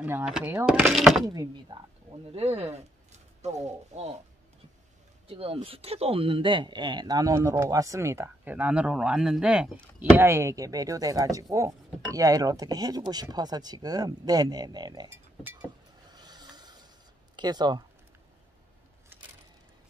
안녕하세요. 힙입니다. 오늘은 또, 어, 지금 수태도 없는데, 예, 난원으로 왔습니다. 난원으로 왔는데, 이 아이에게 매료돼 가지고, 이 아이를 어떻게 해주고 싶어서 지금, 네네네네. 그래서,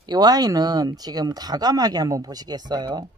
이 아이는 지금 가감하게 한번 보시겠어요?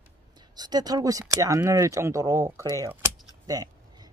수태 털고 싶지 않을 정도로 그래요. 네.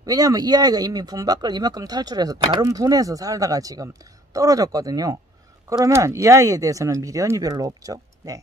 왜냐하면 이 아이가 이미 분 밖을 이만큼 탈출해서 다른 분에서 살다가 지금 떨어졌거든요. 그러면 이 아이에 대해서는 미련이 별로 없죠. 네.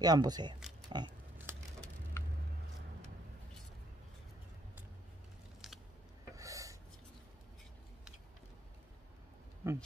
이 한번 보세요. 네. 음.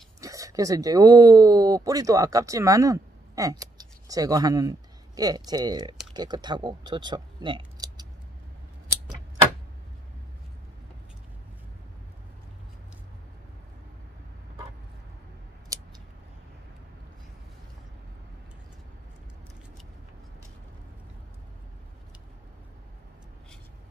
그래서 이제 요 뿌리도 아깝지만은 네. 제거하는 게 제일 깨끗하고 좋죠. 네.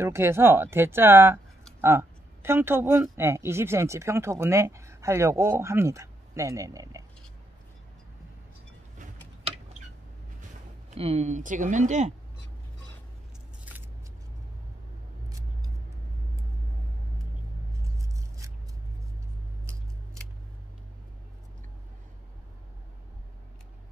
이렇게 해서 대자 아, 평토분 네, 20cm 평토분에 하려고 합니다. 네네네네. 음, 지금 현재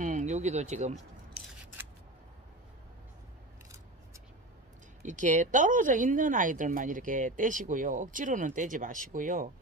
음, 여기도 지금 이렇게 떨어져 있는 아이들만 이렇게 떼시고요. 억지로는 떼지 마시고요.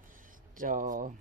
저,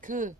그,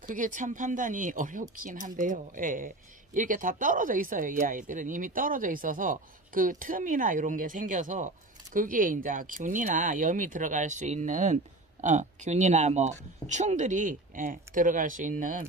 그게 참 판단이 어렵긴 한데요. 예. 이렇게 다 떨어져 있어요. 이 아이들은 이미 떨어져 있어서 그 틈이나 이런 게 생겨서 그게 이제 균이나 염이 들어갈 수 있는 어, 균이나 뭐 충들이 예, 들어갈 수 있는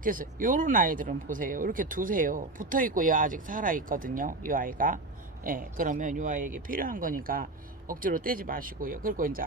그래서 요런 아이들은 보세요. 이렇게 두세요. 붙어 있고요. 아직 살아 있거든요. 이 아이가. 예, 그러면 이 아이에게 필요한 거니까 억지로 떼지 마시고요. 그리고 이제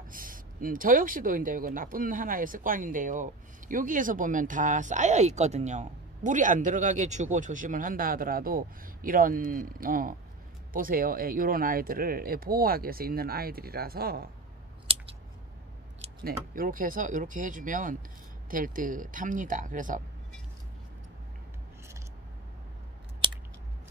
음, 저 역시도 이제 이거 나쁜 하나의 습관인데요. 여기에서 보면 다 쌓여 있거든요. 물이 안 들어가게 주고 조심을 한다 하더라도 이런 어 보세요. 예, 이런 아이들을 예, 보호하기 위해서 있는 아이들이라서 네, 이렇게 해서 이렇게 해주면 될 듯 합니다. 그래서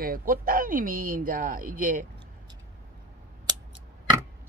그 꽃달님이 이제 이게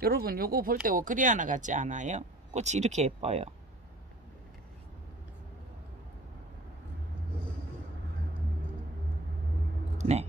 여러분 요거 볼 때 오크리아나 같지 않아요? 꽃이 이렇게 예뻐요. 네.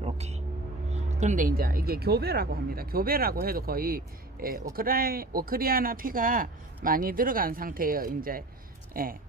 이렇게. 그런데 이제 이게 교배라고 합니다. 교배라고 해도 거의 예, 오크라이, 오크리아나 피가 많이 들어간 상태예요. 이제 예.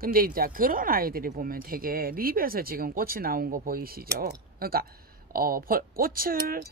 근데 이제 그런 아이들이 보면 되게 립에서 지금 꽃이 나온 거 보이시죠? 그러니까 어, 벌, 꽃을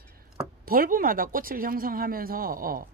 벌브마다 꽃을 형성하면서 어,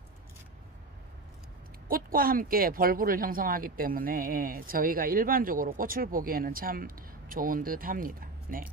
꽃과 함께 벌브를 형성하기 때문에 예, 저희가 일반적으로 꽃을 보기에는 참 좋은 듯 합니다. 네.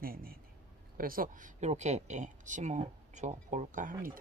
네네네. 그래서 이렇게 예, 심어 줘 볼까 합니다.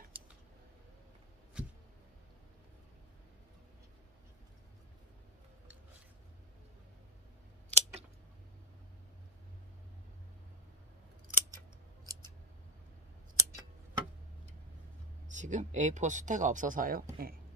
지금 A4 수태가 없어서요. 예.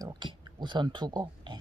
이렇게 우선 두고 예.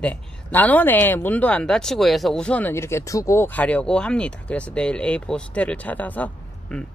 네. 난원에 문도 안 닫히고 해서 우선은 이렇게 두고 가려고 합니다. 그래서 내일 A4 수태를 찾아서 음,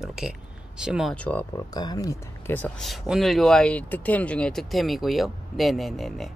이렇게 심어 주어 볼까 합니다. 그래서 오늘 요 아이 득템 중에 득템이고요. 네네네네.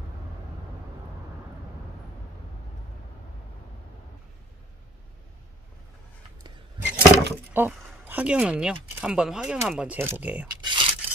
어, 화경은요? 한번 화경 한번 재보게요.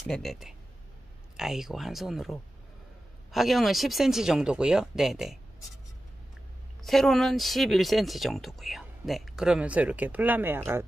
네네네. 아이고, 한 손으로. 화경은 10cm 정도고요. 네네. 세로는 11cm 정도고요. 네. 그러면서 이렇게 플라메아가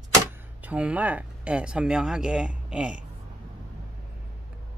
정말 예, 선명하게 예.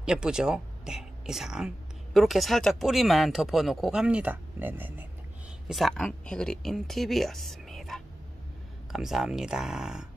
예쁘죠? 네. 이상. 이렇게 살짝 뿌리만 덮어놓고 갑니다. 네네네. 이상 해그리 인TV였습니다. 감사합니다.